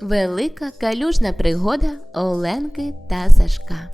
Велика калюжна пригода Оленки та Сашка.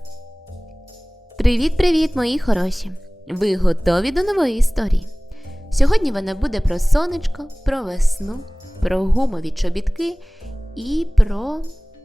Привіт-привіт, мої хороші! Ви готові до нової історії? Сьогодні вона буде про сонечко, про весну, про гумові чобітки і про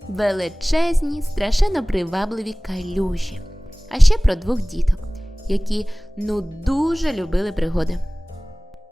величезні, страшенно привабливі калюжі. А ще про двох діток, які ну дуже любили пригоди.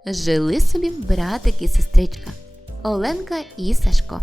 Жили собі братик і сестричка Оленка і Сашко.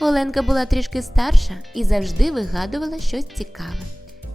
Оленка була трішки старша і завжди вигадувала щось цікаве.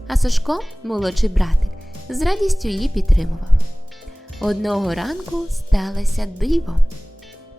А Сашко, молодший братик, з радістю її підтримував. Одного ранку сталося диво.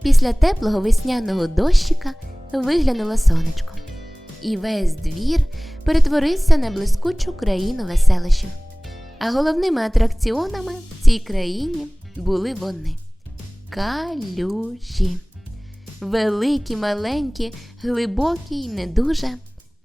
Після теплого весняного дощика виглянуло сонечко, і весь двір перетворився на блискучу країну веселищів. А головними атракціонами в цій країні були вони калюжі. Великі, маленькі, глибокі й не дуже.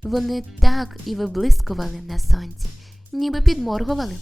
Вони так і виблискували на сонці, ніби підморгували.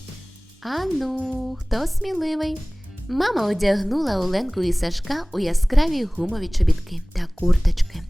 Ану, хто сміливий? Мама одягнула Оленку і Сашка у яскраві гумові чобітки та курточки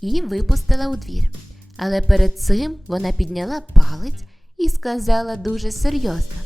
і випустила у двір. Але перед цим вона підняла палець і сказала дуже серйозно,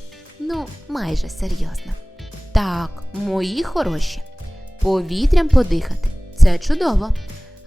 ну, майже серйозно. Так, мої хороші, повітрям подихати це чудово.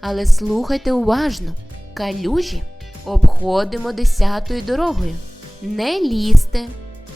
Але слухайте уважно, калюжі обходимо десятою дорогою. Не лізти,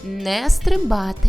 не стрибати,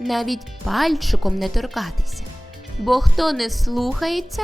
навіть пальчиком не торкатися. Бо хто не слухається,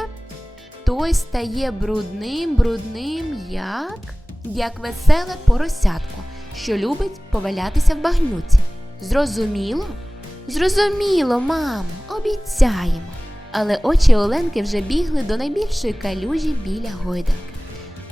той стає брудним, брудним, як як веселе поросятко, що любить повалятися в багнюці. Зрозуміло? Зрозуміло, мамо, обіцяємо. Але очі Оленки вже бігли до найбільшої калюжі біля гойданки.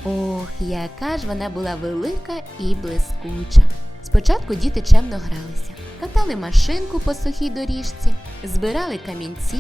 Ох, яка ж вона була велика і блискуча. Спочатку діти чемно гралися, катали машинку по сухій доріжці, збирали камінці,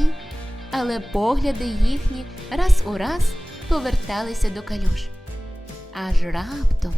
але погляди їхні раз у раз поверталися до калюж. Аж раптом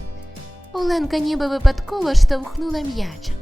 Оленка ніби випадково штовхнула м'ячик,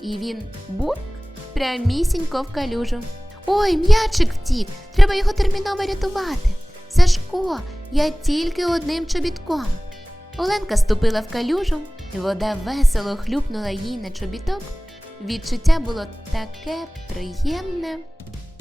і він бурк прямісінько в калюжу. Ой, м'ячик втік, треба його терміново рятувати. Сашко, я тільки одним чобітком. Оленка ступила в калюжу, вода весело хлюпнула їй на чобіток. Відчуття було таке приємне.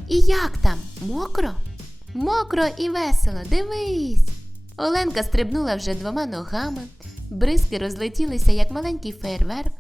І як там? Мокро? Мокро і весело, дивись. Оленка стрибнула вже двома ногами, бризки розлетілися, як маленький фейерверк.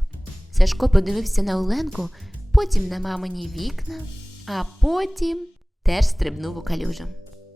Сашко подивився на Оленку, потім на мамині вікна а потім теж стрибнув у калюжу.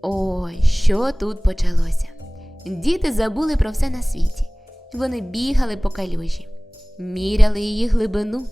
Ой, що тут почалося? Діти забули про все на світі. Вони бігали по калюжі, міряли її глибину,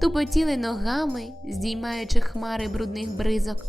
тупотіли ногами, здіймаючи хмари брудних бризок.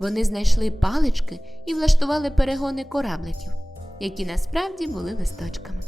Вони знайшли палички і влаштували перегони корабликів, які насправді були листочками.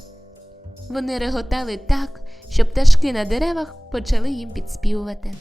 Вони реготали так, що пташки на деревах почали їм підспівувати.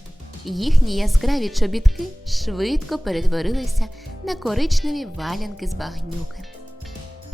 Їхні яскраві чобітки швидко перетворилися на коричневі валянки з багнюки.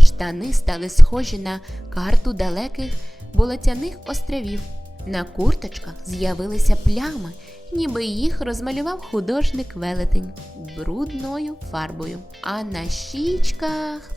Штани стали схожі на карту далеких болотяних островів. На курточках з'явилися плями, ніби їх розмалював художник велетень брудною фарбою. А на щічках,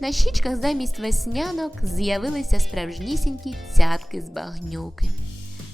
на щічках замість веснянок з'явилися справжнісінькі цятки з багнюки.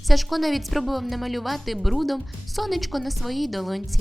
Сашко навіть спробував намалювати брудом сонечко на своїй долонці.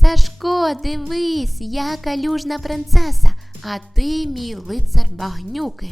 Сашко, дивись, я калюжна принцеса, а ти мій лицар багнюки.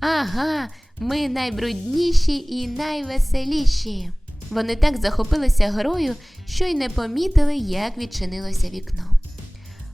Ага, ми найбрудніші і найвеселіші. Вони так захопилися грою, що й не помітили, як відчинилося вікно.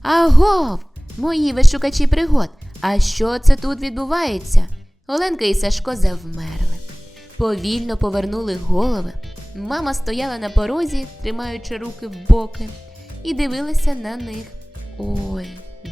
Агов, мої вишукачі пригод! А що це тут відбувається? Оленка і Сашко завмерли повільно повернули голови. Мама стояла на порозі, тримаючи руки в боки, і дивилася на них. Ой,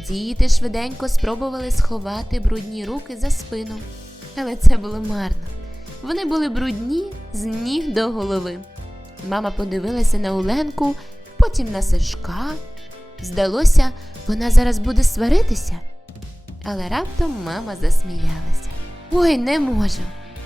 діти швиденько спробували сховати брудні руки за спину. Але це було марно. Вони були брудні з ніг до голови. Мама подивилася на Оленку, потім на Сашка. Здалося, вона зараз буде сваритися. Але раптом мама засміялася. Ой, не можу.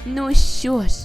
Ну що ж,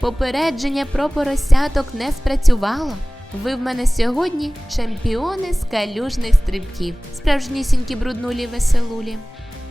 попередження про поросяток не спрацювало. Ви в мене сьогодні чемпіони з калюжних стрибків, справжнісінькі бруднулі веселулі.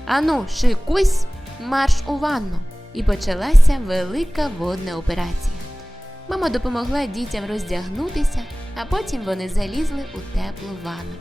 Ану, шикусь, марш у ванну. І почалася велика водна операція. Мама допомогла дітям роздягнутися, а потім вони залізли у теплу ванну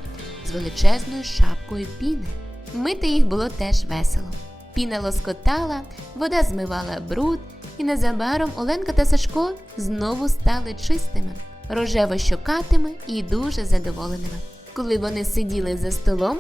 з величезною шапкою піни. Мити їх було теж весело. Піна лоскотала, вода змивала бруд, і незабаром Оленка та Сашко знову стали чистими, рожево-щокатими і дуже задоволеними. Коли вони сиділи за столом,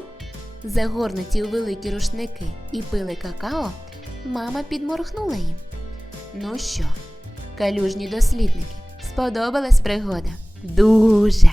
загорнуті у великі рушники і пили какао, мама підморгнула їм. Ну що, калюжні дослідники, сподобалась пригода? Дуже.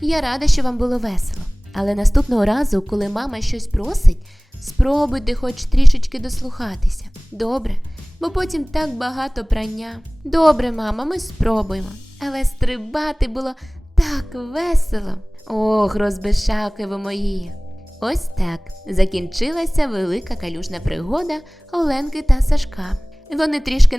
Я рада, що вам було весело. Але наступного разу, коли мама щось просить, спробуйте хоч трішечки дослухатися. Добре, бо потім так багато прання. Добре, мама, ми спробуємо. Але стрибати було так весело. Ох, розбишаки ви мої. Ось так закінчилася велика калюжна пригода Оленки та Сашка. Вони трішки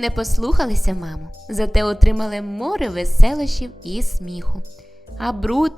не послухалися маму, зате отримали море веселощів і сміху. А бруд,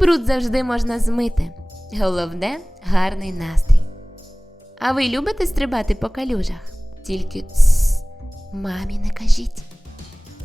бруд завжди можна змити. Головне гарний настрій. А ви любите стрибати по калюжах? Тільки тс, мамі не кажіть.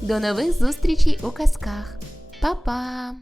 До нових зустрічей у казках. Па-па!